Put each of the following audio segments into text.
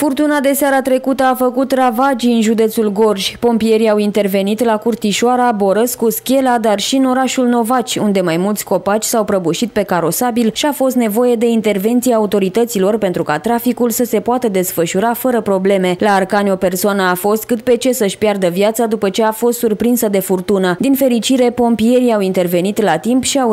Furtuna de seara trecută a făcut ravagii în județul Gorj. Pompierii au intervenit la Curtișoara, Borăscu, Schela, dar și în orașul Novaci, unde mai mulți copaci s-au prăbușit pe carosabil și a fost nevoie de intervenția autorităților pentru ca traficul să se poată desfășura fără probleme. La Arcani o persoană a fost cât pe ce să-și piardă viața după ce a fost surprinsă de furtună. Din fericire, pompierii au intervenit la timp și au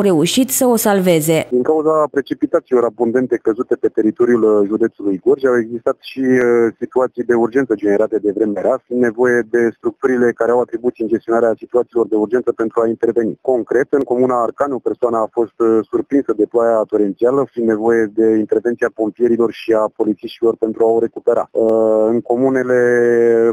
reușit să o salveze. Din cauza precipitațiilor abundente căzute pe teritoriul județului Gorj, au existat și Uh, situații de urgență generate de vreme rea, fiind nevoie de structurile care au atribuții în gestionarea situațiilor de urgență pentru a interveni. Concret, în comuna Arcanu, persoana a fost uh, surprinsă de ploaia torențială, fiind nevoie de intervenția pompierilor și a polițiștilor pentru a o recupera. Uh, în comunele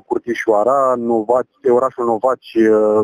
Curtișoara, Novaci, orașul Novaci,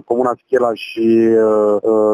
comuna Schela și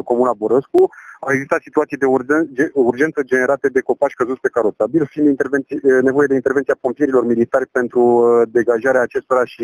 comuna Borăscu, au existat situații de urgență generate de copaci căzuți pe carosabil, fiind nevoie de intervenția pompierilor militari pentru degajarea acestora și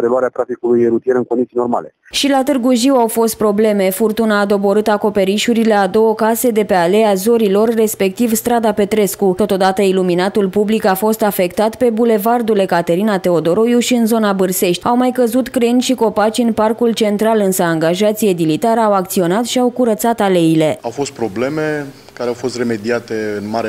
reluarea traficului rutier în condiții normale. Și la Târgu Jiu au fost probleme. Furtuna a doborât acoperișurile a două case de pe Alea Zorilor, respectiv strada Petrescu. Totodată iluminatul public a fost afectat pe bulevardul Ecaterina Teodoroiu și în zona Bârsești. Au mai căzut creni și copaci în parcul central, însă angajații edilitari au acționat și au curățat aleile. Au fost probleme care au fost remediate în mare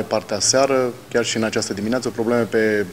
parte a seară, chiar și în această dimineață, probleme pe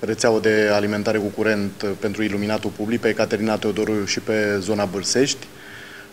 rețeaua de alimentare cu curent pentru iluminatul public, pe Ecaterina Teodoroiu și pe zona Bârsești.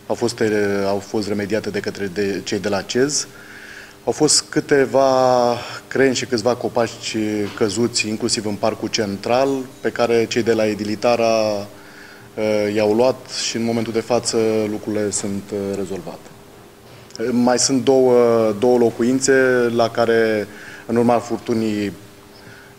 Au fost, au fost remediate de către de, cei de la CEZ. Au fost câteva creni și câțiva copaci căzuți, inclusiv în parcul central, pe care cei de la Edilitara uh, i-au luat și în momentul de față lucrurile sunt uh, rezolvate. Mai sunt două, două locuințe la care, în urma furtunii,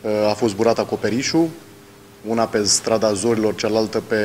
uh, a fost burat acoperișul, una pe strada Zorilor, cealaltă pe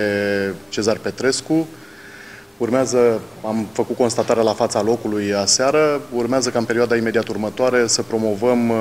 Cezar Petrescu. Urmează, am făcut constatarea la fața locului aseară, urmează ca în perioada imediat următoare să promovăm uh,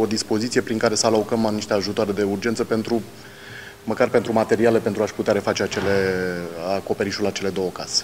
o dispoziție prin care să alocăm niște ajutoare de urgență pentru, măcar pentru materiale, pentru a-și putea reface acele, acoperișul la cele două case.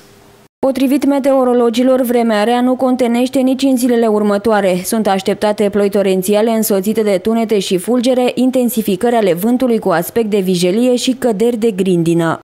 Potrivit meteorologilor, vremea rea nu contenește nici în zilele următoare. Sunt așteptate ploi torențiale însoțite de tunete și fulgere, intensificări ale vântului cu aspect de vijelie și căderi de grindină.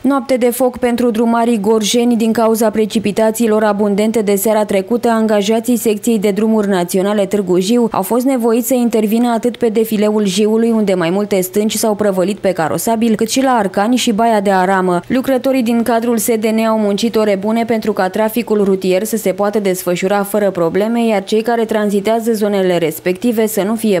Noapte de foc pentru drumarii gorjeni din cauza precipitațiilor abundente de seara trecută, angajații secției de drumuri naționale Târgu Jiu au fost nevoiți să intervină atât pe defileul Jiului, unde mai multe stânci s-au prăvălit pe carosabil, cât și la Arcani și Baia de Aramă. Lucrătorii din cadrul SDN au muncit ore bune pentru ca traficul rutier să se poată desfășura fără probleme, iar cei care tranzitează zonele respective să nu fie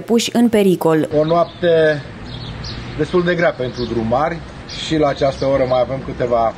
puși în pericol. O noapte destul de grea pentru drumari, și la această oră mai avem câteva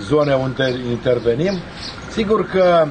zone unde intervenim. Sigur că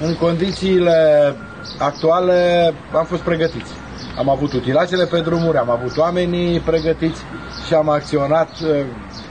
în condițiile actuale am fost pregătiți. Am avut utilajele pe drumuri, am avut oamenii pregătiți și am acționat uh,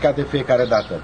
ca de fiecare dată.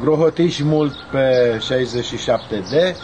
Grohotiși mult pe 67D,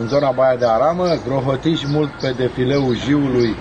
în zona Baia de Aramă, grohotiși mult pe defileul Jiului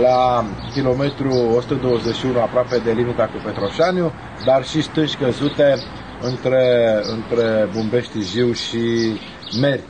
la kilometru 121 aproape de limita cu Petroșaniu, dar și stânci căzute între, între Bumbești Jiu și Meri.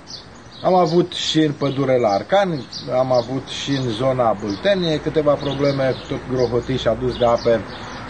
Am avut și în pădure la Arcani, am avut și în zona Bâltenie câteva probleme, tot grohotii și adus de ape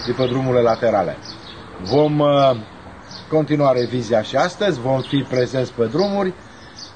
de pe drumurile laterale. Vom uh, continua revizia și astăzi, vom fi prezenți pe drumuri,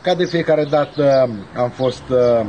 ca de fiecare dată am fost uh,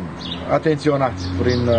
atenționați prin uh,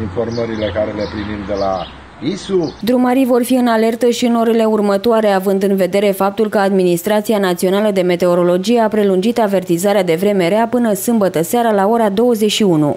informările care le primim de la ISU. Drumarii vor fi în alertă și în orele următoare, având în vedere faptul că Administrația Națională de Meteorologie a prelungit avertizarea de vreme rea până sâmbătă seara la ora 21.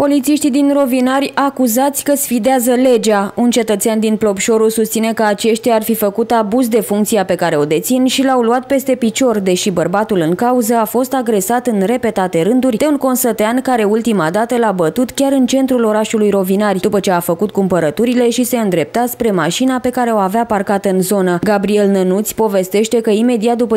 Polițiștii din Rovinari acuzați că sfidează legea. Un cetățean din Plopșoru susține că aceștia ar fi făcut abuz de funcția pe care o dețin și l-au luat peste picior, deși bărbatul în cauză a fost agresat în repetate rânduri de un consătean care ultima dată l-a bătut chiar în centrul orașului Rovinari, după ce a făcut cumpărăturile și se îndrepta spre mașina pe care o avea parcată în zonă. Gabriel Nănuț povestește că imediat după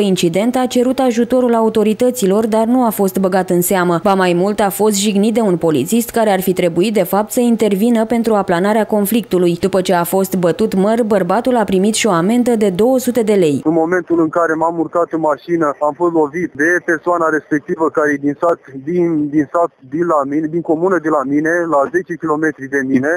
incident a cerut ajutorul autorităților, dar nu a fost băgat în seamă. Ba mai mult a fost jignit de un polițist care ar fi trebuit de fapt să intervină pentru aplanarea conflictului. După ce a fost bătut măr, bărbatul a primit și o amendă de 200 de lei. În momentul în care m-am urcat în mașină, am fost lovit de persoana respectivă care e din sat, din, din sat din la mine, din comună de la mine, la 10 km de mine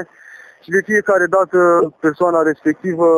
și de fiecare dată persoana respectivă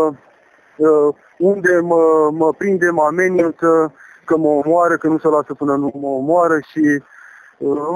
uh, unde mă, mă prinde, mă amenință că mă omoară, că nu se lasă până nu mă omoară și uh,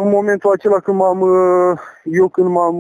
în momentul acela când m-am, uh, eu când m-am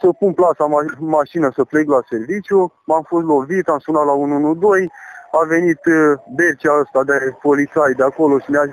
să pun plasa ma- mașină să plec la serviciu, m-am fost lovit, am sunat la 112, a venit Bercea ăsta de polițai de acolo și ne-a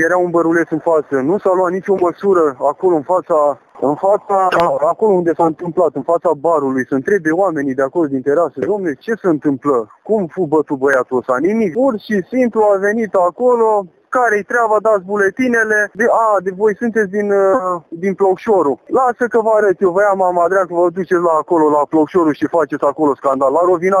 era un băruleț în față. Nu s-a luat nicio măsură acolo în fața, în fața, acolo unde s-a întâmplat, în fața barului, să întrebe oamenii de acolo din terasă, domne, ce se întâmplă? Cum fu bătut băiatul ăsta? Nimic. Pur și simplu a venit acolo, care-i treaba, dați buletinele, de, a, de voi sunteți din, uh, din Ploușorul. Lasă că vă arăt eu, vă ia mama dreacă, vă duceți la acolo, la Ploușorul și faceți acolo scandal. La Rovina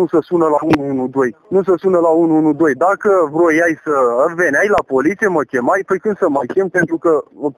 nu se sună la 112, nu se sună la 112. Dacă vroiai să veneai la poliție, mă chemai, păi când să mai chem, pentru că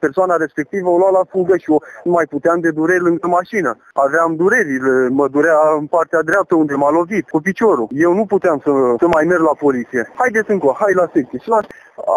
persoana respectivă o lua la fugă și eu nu mai puteam de dureri lângă mașină. Aveam dureri, mă durea în partea dreaptă unde m-a lovit, cu piciorul. Eu nu puteam să, să mai merg la poliție. Haideți încă, hai la secție. Și la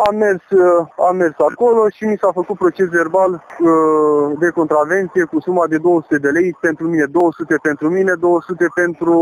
am mers, uh, am mers acolo și mi s-a făcut proces verbal uh, de contravenție cu suma de 200 de lei pentru mine, 200 pentru mine, 200 pentru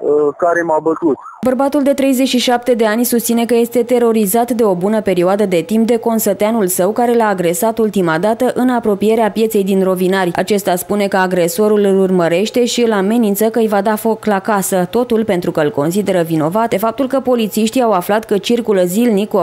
uh, care m-a bătut. Bărbatul de 37 de ani susține că este terorizat de o bună perioadă de timp de consăteanul său care l-a agresat ultima dată în apropierea pieței din Rovinari. Acesta spune că agresorul îl urmărește și îl amenință că îi va da foc la casă, totul pentru că îl consideră vinovat de faptul că polițiștii au aflat că circulă zilnic cu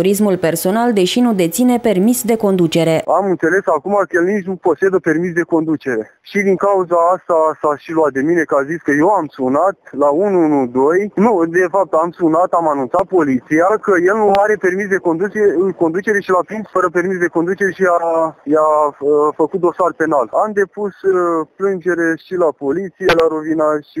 autoturismul personal, deși nu deține permis de conducere. Am înțeles acum că el nici nu posedă permis de conducere. Și din cauza asta s-a și luat de mine că a zis că eu am sunat la 112, nu, de fapt am sunat, am anunțat poliția că el nu are permis de conducere, conducere și l-a prins fără permis de conducere și a, i-a uh, făcut dosar penal. Am depus uh, plângere și la poliție, la Rovina și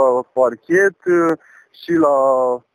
la parchet uh, și la uh,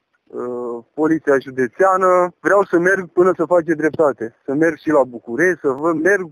poliția județeană. Vreau să merg până să face dreptate. Să merg și la București, să vă merg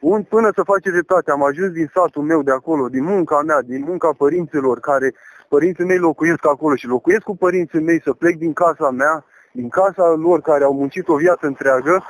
un, până să face dreptate. Am ajuns din satul meu de acolo, din munca mea, din munca părinților care părinții mei locuiesc acolo și locuiesc cu părinții mei să plec din casa mea, din casa lor care au muncit o viață întreagă,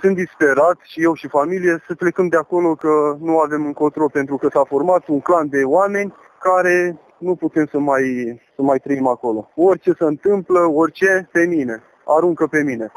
sunt disperat și eu și familie să plecăm de acolo că nu avem încotro pentru că s-a format un clan de oameni care nu putem să mai, să mai trăim acolo. Orice se întâmplă, orice, pe mine. Aruncă pe mine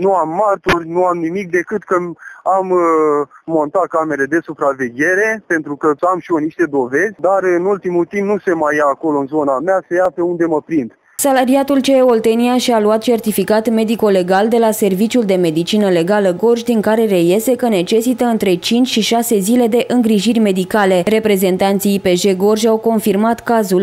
nu am marturi, nu am nimic decât că am uh, montat camere de supraveghere pentru că am și eu niște dovezi, dar în ultimul timp nu se mai ia acolo în zona mea, se ia pe unde mă prind. Salariatul CE Oltenia și-a luat certificat medico-legal de la Serviciul de Medicină Legală Gorj, din care reiese că necesită între 5 și 6 zile de îngrijiri medicale. Reprezentanții IPJ Gorj au confirmat cazul,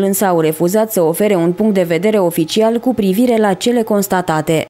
însă au refuzat să ofere un punct de vedere oficial cu privire la cele constatate.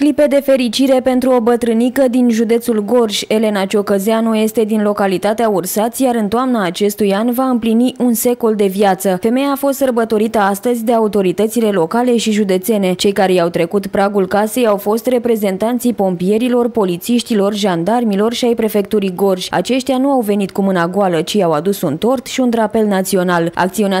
Clipe de fericire pentru o bătrânică din județul Gorj. Elena Ciocăzeanu este din localitatea Ursați, iar în toamna acestui an va împlini un secol de viață. Femeia a fost sărbătorită astăzi de autoritățile locale și județene. Cei care i-au trecut pragul casei au fost reprezentanții pompierilor, polițiștilor, jandarmilor și ai prefecturii Gorj. Aceștia nu au venit cu mâna goală, ci au adus un tort și un drapel național. Acțiunea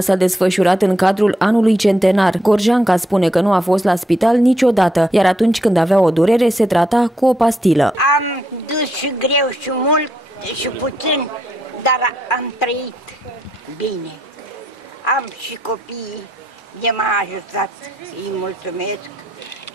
s-a desfășurat în cadrul anului centenar. Gorjanca spune că nu a fost la spital niciodată, iar atunci când avea avea o durere, se trata cu o pastilă. Am dus și greu și mult și puțin, dar am trăit bine. Am și copii de m-a ajutat, îi mulțumesc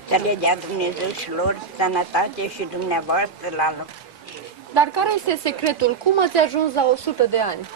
să le dea Dumnezeu și lor sănătate și dumneavoastră la loc. Dar care este secretul? Cum ați ajuns la 100 de ani?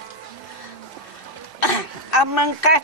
Am mâncat...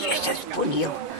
Ce să spun eu?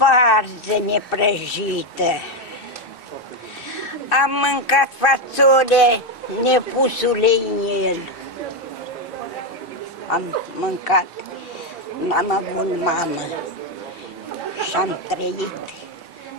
Varză neprăjită. Am mâncat fasole nepus ulei în el. Am mâncat, am avut mamă și am trăit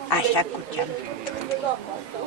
așa cu ce-am.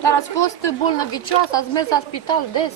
Dar ați fost bolnăvicioasă, ați mers la spital des?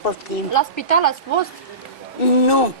Poftim. La spital ați fost? Nu,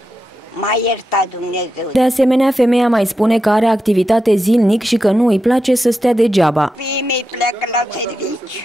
mai iertat Dumnezeu. De asemenea, femeia mai spune că are activitate zilnic și că nu îi place să stea degeaba. Fiii mei pleacă la serviciu,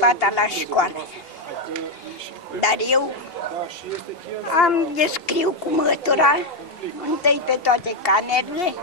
fata la școală. Dar eu am de scriu cu mătura, întâi pe toate camerele.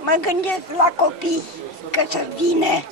Mă gândesc la copii, că să vină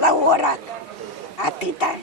la ora atâta.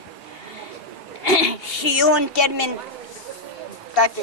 și eu în termen toate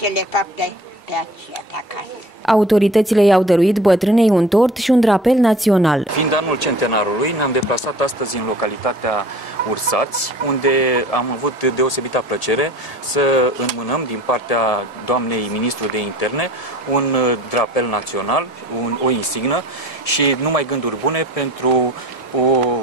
cele fapte pe aceea de acasă. Autoritățile i-au dăruit bătrânei un tort și un drapel național. Fiind anul centenarului, ne-am deplasat astăzi în localitatea Ursați, unde am avut deosebită plăcere să înmânăm din partea doamnei ministru de interne un drapel național, un, o insignă și numai gânduri bune pentru o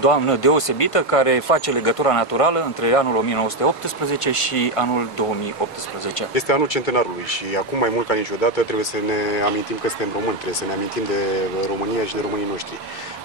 doamnă deosebită care face legătura naturală între anul 1918 și anul 2018. Este anul centenarului și acum mai mult ca niciodată trebuie să ne amintim că suntem români, trebuie să ne amintim de România și de românii noștri.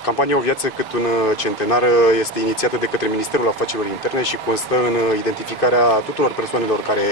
Campania O Viață cât un centenar este inițiată de către Ministerul Afacerilor Interne și constă în identificarea tuturor persoanelor care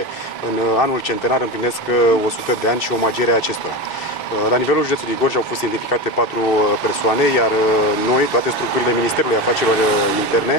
în anul centenar împlinesc 100 de ani și omagierea acestora. La nivelul județului Gorj au fost identificate patru uh, persoane, iar uh, noi, toate structurile Ministerului Afacerilor uh, Interne,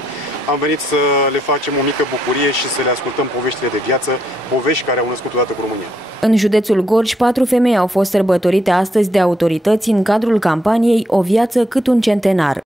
am venit să le facem o mică bucurie și să le ascultăm poveștile de viață, povești care au născut odată cu România. În județul Gorj, patru femei au fost sărbătorite astăzi de autorități în cadrul campaniei O viață cât un centenar.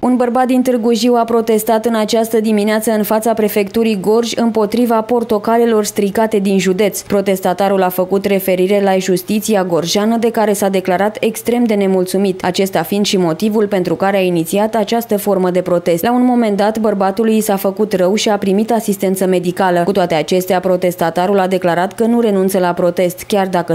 Un bărbat din Târgu Jiu a protestat în această dimineață în fața prefecturii Gorj împotriva portocalelor stricate din județ. Protestatarul a făcut referire la justiția gorjană de care s-a declarat extrem de nemulțumit, acesta fiind și motivul pentru care a inițiat această formă de protest. La un moment dat, bărbatului i s-a făcut rău și a primit asistență medicală. Cu toate acestea, protestatarul a declarat că nu renunță la protest, chiar dacă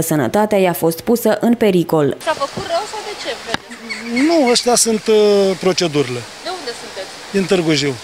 sănătatea i-a fost pusă în pericol. S-a făcut rău sau de ce? Nu, astea sunt uh, procedurile. De unde sunteți? Din Târgu Jiu.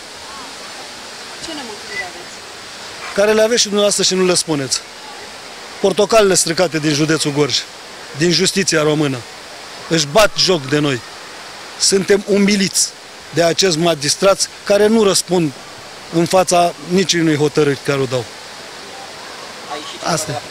Ce nemulțumiri aveți? Care le aveți și dumneavoastră și nu le spuneți. Portocalele stricate din județul Gorj, din justiția română, își bat joc de noi. Suntem umiliți de acest magistrați care nu răspund în fața niciunui hotărâri care o dau. Asta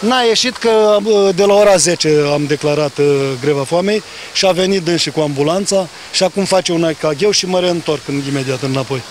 N-a ieșit că de la ora 10 am declarat uh, greva foamei și a venit dânsii cu ambulanța și acum face un EKG și mă reîntorc imediat înapoi.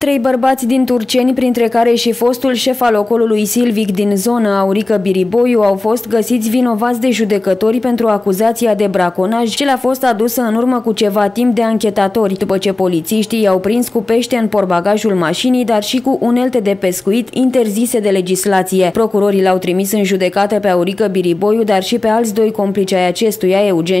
Trei bărbați din Turceni, printre care și fostul șef al ocolului Silvic din zonă, Aurică Biriboiu, au fost găsiți vinovați de judecători pentru acuzația de braconaj ce le-a fost adusă în urmă cu ceva timp de anchetatori, după ce polițiștii i-au prins cu pește în porbagajul mașinii, dar și cu unelte de pescuit interzise de legislație. Procurorii l-au trimis în judecată pe Aurică Biriboiu, dar și pe alți doi complici ai acestuia, Eugen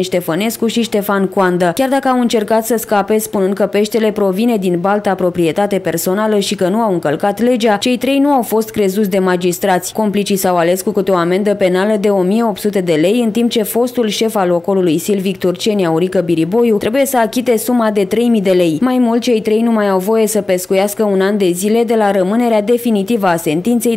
Ștefănescu și Ștefan Coandă. Chiar dacă au încercat să scape spunând că peștele provine din balta proprietate personală și că nu au încălcat legea, cei trei nu au fost crezuți de magistrați. Complicii s-au ales cu câte o amendă penală de 1800 de lei, în timp ce fostul șef al ocolului Silvic Turceni Aurică Biriboiu trebuie să achite suma de 3000 de lei. Mai mult, cei trei nu mai au voie să pescuiască un an de zile de la rămânerea definitivă a sentinței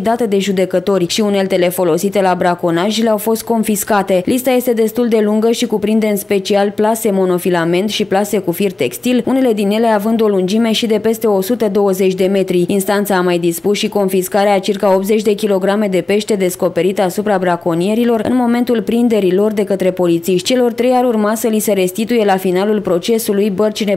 dată de judecători și uneltele folosite la braconaj le-au fost confiscate. Lista este destul de lungă și cuprinde în special plase monofilament și plase cu fir textil, unele din ele având o lungime și de peste 120 20 de metri. Instanța a mai dispus și confiscarea a circa 80 de kilograme de pește descoperit asupra braconierilor în momentul prinderilor de către polițiști. Celor trei ar urma să li se restituie la finalul procesului bărcine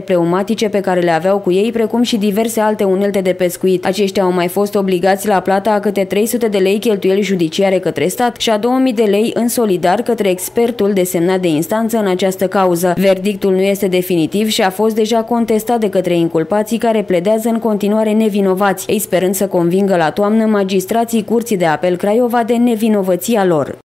pneumatice pe care le aveau cu ei, precum și diverse alte unelte de pescuit. Aceștia au mai fost obligați la plata a câte 300 de lei cheltuieli judiciare către stat și a 2000 de lei în solidar către expertul desemnat de instanță în această cauză. Verdictul nu este definitiv și a fost deja contestat de către inculpații care pledează în continuare continuare nevinovați, ei sperând să convingă la toamnă magistrații Curții de Apel Craiova de nevinovăția lor.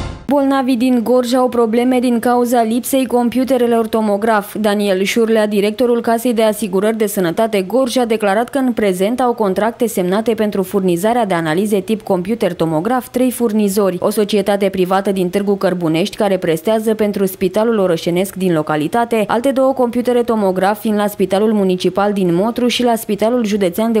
Bolnavii din Gorj au probleme din cauza lipsei computerelor tomograf. Daniel Șurlea, directorul Casei de Asigurări de Sănătate Gorj, a declarat că în prezent au contracte semnate pentru furnizarea de analize tip computer tomograf trei furnizori. O societate privată din Târgu Cărbunești care prestează pentru Spitalul Orășenesc din localitate, alte două computere tomograf fiind la Spitalul Municipal din Motru și la Spitalul Județean de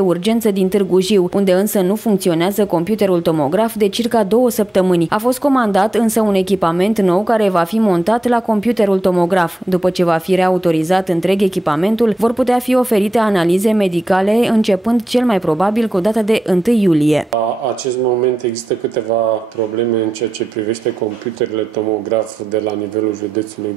Urgență din Târgu Jiu, unde însă nu funcționează computerul tomograf de circa două săptămâni. A fost comandat însă un echipament nou care va fi montat la computerul tomograf. După ce va fi reautorizat întreg echipamentul, vor putea fi oferite analize medicale începând cel mai probabil cu data de 1 iulie. La acest moment există câteva probleme în ceea ce privește computerele tomograf de la nivelul județului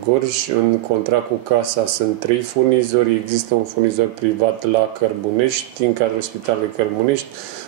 Gorj. În contract cu casa sunt trei furnizori, există un furnizor privat la Cărbunești, în cadrul Spitalului Cărbunești,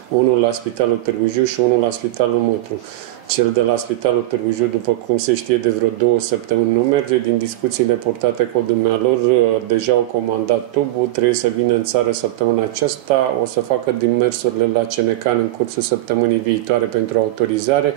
unul la Spitalul Târgu Jiu și unul la Spitalul Mutru. Cel de la Spitalul Târgu Jiu, după cum se știe de vreo două săptămâni, nu merge. Din discuțiile portate cu dumnealor, uh, deja au comandat tubul, trebuie să vină în țară săptămâna aceasta, o să facă din mersurile la Cenecan în cursul săptămânii viitoare pentru autorizare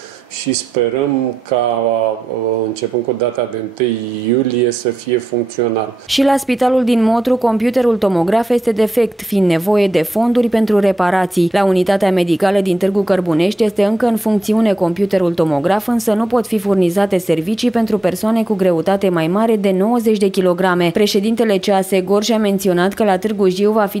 și sperăm ca uh, începând cu data de 1 iulie să fie funcțional. Și la spitalul din Motru, computerul tomograf este defect, fiind nevoie de fonduri pentru reparații. La unitatea medicală din Târgu Cărbunești este încă în funcțiune computerul tomograf, însă nu pot fi furnizate servicii pentru persoane cu greutate mai mare de 90 de kilograme. Președintele CASE Gorj a menționat că la Târgu Jiu va fi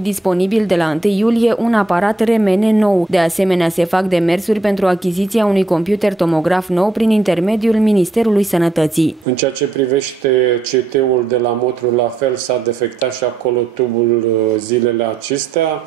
disponibil de la 1 iulie un aparat remene nou. De asemenea, se fac demersuri pentru achiziția unui computer tomograf nou prin intermediul Ministerului Sănătății. În ceea ce privește CT-ul de la Motru, la fel s-a defectat și acolo tubul uh, zilele acestea.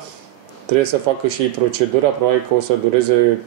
Trebuie să facă și ei procedura, probabil că o să dureze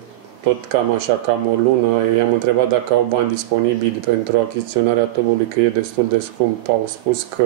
tot cam așa, cam o lună. I-am întrebat dacă au bani disponibili pentru achiziționarea tubului, că e destul de scump. Au spus că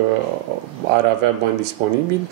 ar avea bani disponibili.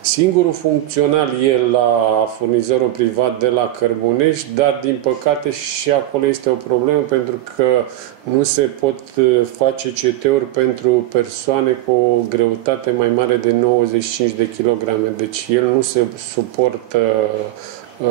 Singurul funcțional e la furnizorul privat de la Cărbunești, dar din păcate și acolo este o problemă pentru că nu se pot uh, face CT-uri pentru persoane cu o greutate mai mare de 95 de kilograme. Deci el nu se suportă uh,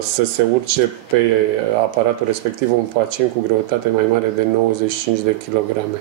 să se urce pe aparatul respectiv un pacient cu greutate mai mare de 95 de kilograme.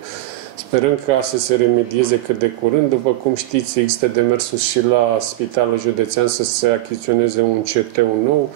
Sperăm ca să se remedieze cât de curând. După cum știți, există demersul și la Spitalul Județean să se achiziționeze un CT nou.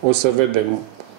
O să vedem.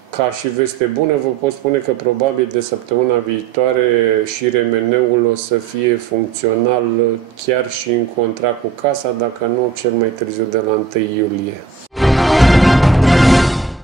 Ca și veste bună, vă pot spune că probabil de săptămâna viitoare și RMN-ul o să fie funcțional chiar și în contract cu casa, dacă nu cel mai târziu de la 1 iulie.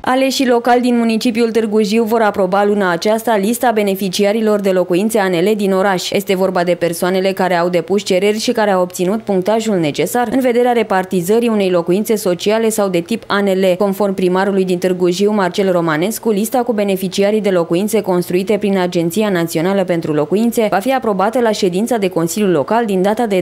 Aleșii locali din municipiul Târgu Jiu vor aproba luna aceasta lista beneficiarilor de locuințe ANL din oraș. Este vorba de persoanele care au depus cereri și care au obținut punctajul necesar în vederea repartizării unei locuințe sociale sau de tip ANL. Conform primarului din Târgu Jiu, Marcel Romanescu, lista cu beneficiarii de locuințe construite prin Agenția Națională pentru Locuințe va fi aprobată la ședința de Consiliu Local din data de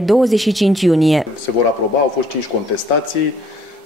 25 iunie. Se vor aproba, au fost 5 contestații,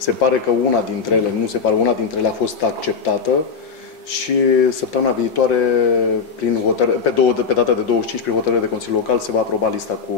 se pare că una dintre ele, nu se pare, una dintre ele a fost acceptată și săptămâna viitoare, prin hotăr- pe, două, pe data de 25, prin hotărâre de Consiliu Local, se va aproba lista cu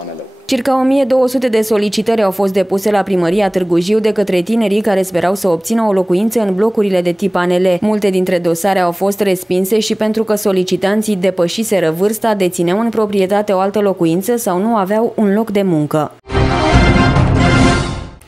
anele. Circa 1200 de solicitări au fost depuse la primăria Târgu Jiu de către tinerii care sperau să obțină o locuință în blocurile de tip ANL. Multe dintre dosare au fost respinse și pentru că solicitanții depășiseră vârsta, dețineau în proprietate o altă locuință sau nu aveau un loc de muncă.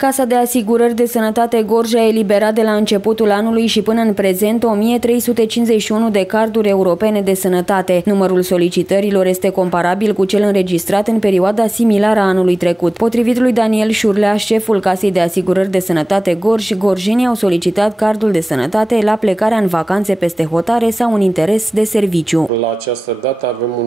Casa de Asigurări de Sănătate Gorj a eliberat de la începutul anului și până în prezent 1351 de carduri europene de sănătate. Numărul solicitărilor este comparabil cu cel înregistrat în perioada similară a anului trecut. Potrivit lui Daniel Șurlea, șeful Casei de Asigurări de Sănătate Gorj, gorjenii au solicitat cardul de sănătate la plecarea în vacanțe peste hotare sau un interes de serviciu. La această dată avem un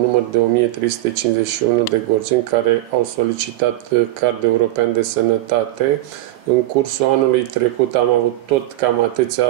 număr de 1351 de gorjeni care au solicitat card european de sănătate în cursul anului trecut am avut tot cam atâția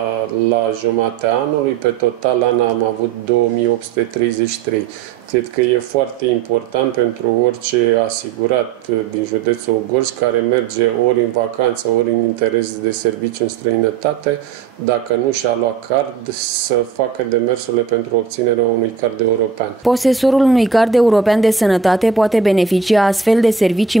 la jumatea anului, pe total an am avut 2833. Cred că e foarte important pentru orice asigurat din județul Gorj care merge ori în vacanță, ori în interes de serviciu în străinătate, dacă nu și-a luat card, să facă demersurile pentru obținerea unui card european. Posesorul unui card european de sănătate poate beneficia astfel de servicii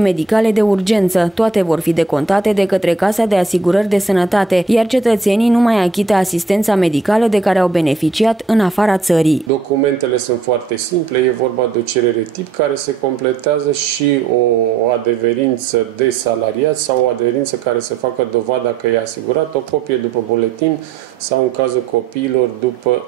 medicale de urgență. Toate vor fi decontate de către Casa de Asigurări de Sănătate, iar cetățenii nu mai achită asistența medicală de care au beneficiat în afara țării. Documentele sunt foarte simple, e vorba de o cerere tip care se completează și o adeverință de salariat sau o adeverință care se facă dovada că e asigurat, o copie după buletin sau în cazul copiilor după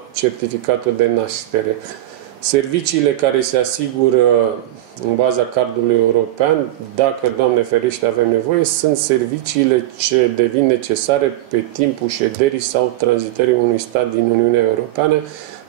certificatul de naștere. Serviciile care se asigură în baza cardului european, dacă, Doamne ferește, avem nevoie, sunt serviciile ce devin necesare pe timpul șederii sau tranzitării unui stat din Uniunea Europeană,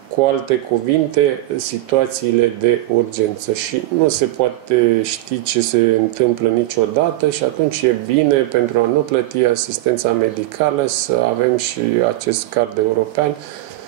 cu alte cuvinte, situațiile de urgență și nu se poate ști ce se întâmplă niciodată și atunci e bine pentru a nu plăti asistența medicală să avem și acest card european,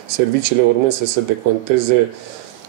serviciile urmând să se deconteze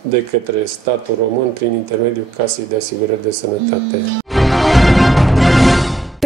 de către statul român prin intermediul Casei de Asigurări de Sănătate.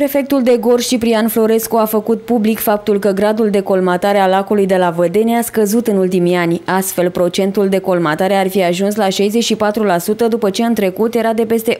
Prefectul de Gorj Ciprian Florescu a făcut public faptul că gradul de colmatare a lacului de la Vădene a scăzut în ultimii ani. Astfel, procentul de colmatare ar fi ajuns la 64% după ce în trecut era de peste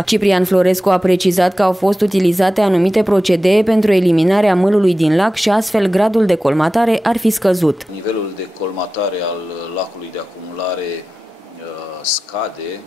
80%. Ciprian Florescu a precizat că au fost utilizate anumite procedee pentru eliminarea mâlului din lac și astfel gradul de colmatare ar fi scăzut. Nivelul de colmatare al lacului de acumulare uh, scade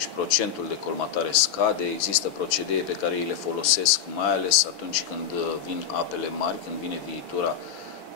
deci procentul de colmatare scade, există procedee pe care ei le folosesc, mai ales atunci când uh, vin apele mari, când vine viitura,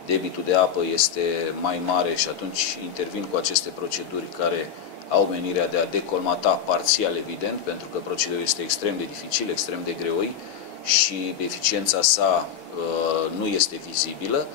debitul de apă este mai mare și atunci intervin cu aceste proceduri care au menirea de a decolmata parțial, evident, pentru că procedeul este extrem de dificil, extrem de greoi și eficiența sa uh, nu este vizibilă,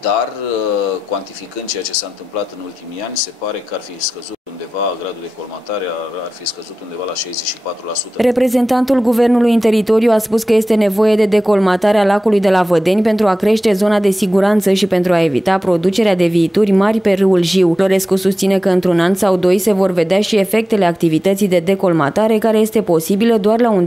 dar uh, cuantificând ceea ce s-a întâmplat în ultimii ani, se pare că ar fi scăzut undeva, gradul de colmatare ar, ar fi scăzut undeva la 64%. Reprezentantul guvernului în teritoriu a spus că este nevoie de decolmatare a lacului de la Vădeni pentru a crește zona de siguranță și pentru a evita producerea de viituri mari pe râul Jiu. Florescu susține că într-un an sau doi se vor vedea și efectele activității de decolmatare, care este posibilă doar la un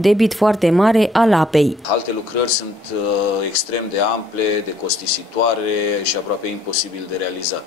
debit foarte mare al apei. Alte lucrări sunt uh, extrem de ample, de costisitoare și aproape imposibil de realizat.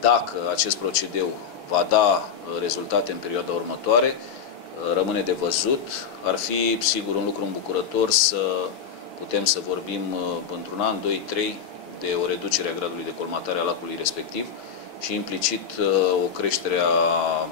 Dacă acest procedeu va da uh, rezultate în perioada următoare, uh, rămâne de văzut. Ar fi, sigur, un lucru îmbucurător să putem să vorbim uh, într-un an, 2, 3 de o reducere a gradului de colmatare a lacului respectiv și implicit o creștere a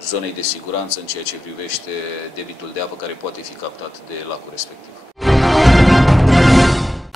zonei de siguranță în ceea ce privește debitul de apă care poate fi captat de lacul respectiv.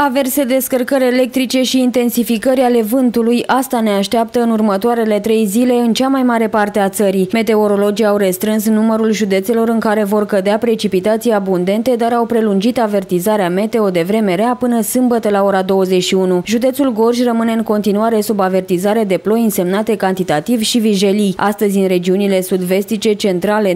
Averse descărcări electrice și intensificări ale vântului, asta ne așteaptă în următoarele trei zile în cea mai mare parte a țării. Meteorologii au restrâns numărul județelor în care vor cădea precipitații abundente, dar au prelungit avertizarea meteo de vreme rea până sâmbătă la ora 21. Județul Gorj rămâne în continuare sub avertizare de ploi însemnate cantitativ și vijelii. Astăzi în regiunile sud-vestice, centrale,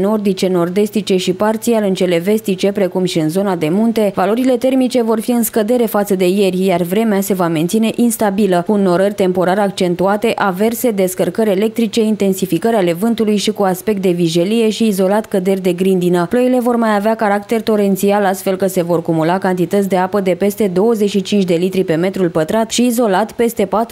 nordice, nord-estice și parțial în cele vestice, precum și în zona de munte, valorile termice vor fi în scădere față față de ieri, iar vremea se va menține instabilă, cu norări temporar accentuate, averse, descărcări electrice, intensificări ale vântului și cu aspect de vijelie și izolat căderi de grindină. Ploile vor mai avea caracter torențial, astfel că se vor cumula cantități de apă de peste 25 de litri pe metrul pătrat și izolat peste 40-50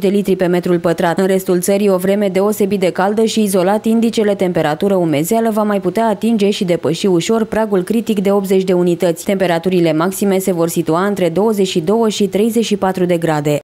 de litri pe metrul pătrat. În restul țării, o vreme deosebit de caldă și izolat indicele temperatură umezeală va mai putea atinge și depăși ușor pragul critic de 80 de unități. Temperaturile maxime se vor situa între 22 și 34 de grade.